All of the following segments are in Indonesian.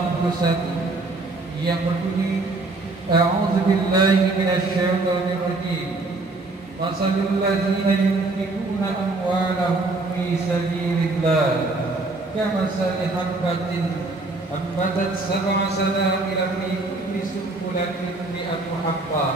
أنفسكم يقول أعوذ بالله من الشيطان الرجيم. مثل الذين ينفقون أموالهم في سبيل الله. كمثل حبة أنبتت سبع سنابل في كل سنبلة مئة حبة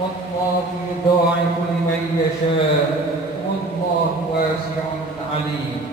والله يضاعف لمن يشاء. والله واسع عليم.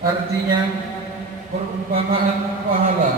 Artinya perumpamaan pahala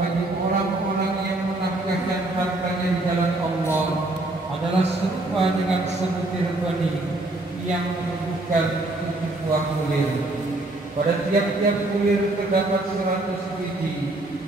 bagi orang-orang yang menafkahkan hartanya di jalan Allah adalah serupa dengan sebutir benih yang menumbuhkan tujuh buah kulir. Pada tiap-tiap kulir terdapat seratus biji.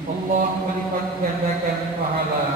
Allah melipat gandakan pahala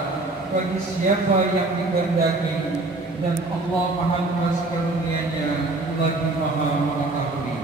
bagi siapa yang dikehendaki dan Allah Maha Luas karunia-Nya lagi Maha Mengetahui.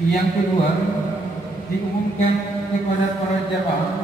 Yang kedua, diumumkan kepada para jamaah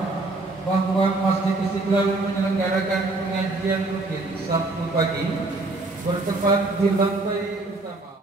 bahwa Masjid Istiqlal menyelenggarakan pengajian rutin Sabtu pagi bertempat di lantai utama.